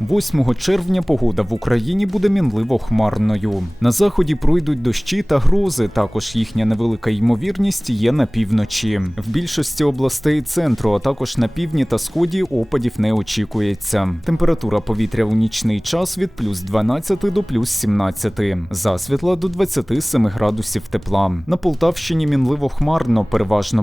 8 червня погода в Україні буде мінливо хмарною. На заході пройдуть дощі та грози. Також їхня невелика ймовірність є на півночі. В більшості областей центру, а також на півдні та сході опадів не очікується. Температура повітря у нічний час від плюс 12 до плюс 17, засвітла до 27 градусів тепла. На Полтавщині мінливо хмарно, переважно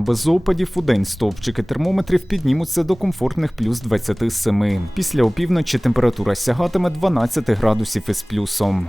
без опадів. У день стовпчики термометрів піднімуться до комфортних плюс 27. Після опівночі температура сягатиме 12 градусів із плюсом.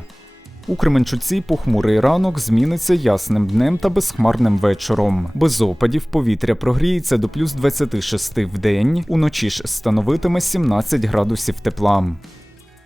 У Кременчуці похмурий ранок зміниться ясним днем та безхмарним вечором. Без опадів повітря прогріється до плюс 26 в день, уночі ж становитиме 17 градусів тепла.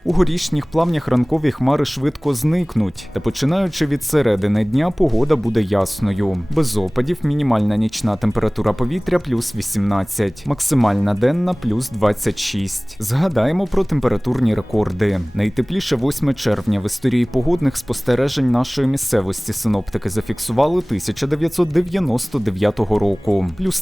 У горішніх плавнях ранкові хмари швидко зникнуть, та починаючи від середини дня погода буде ясною. Без опадів мінімальна нічна температура повітря плюс 18, максимальна денна плюс 26. Згадаємо про температурні рекорди. Найтепліше 8 червня в історії погодних спостережень нашої місцевості синоптики зафіксували 1999 року, плюс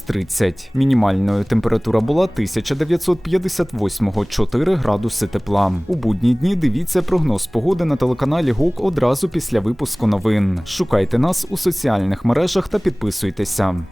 30. Мінімальною температура була 1958 4 градуси тепла. У будні дні дивіться прогноз погоди на телеканалі ГУК одразу після випуску новин. Шукайте нас у соціальних мережах та підписуйтеся.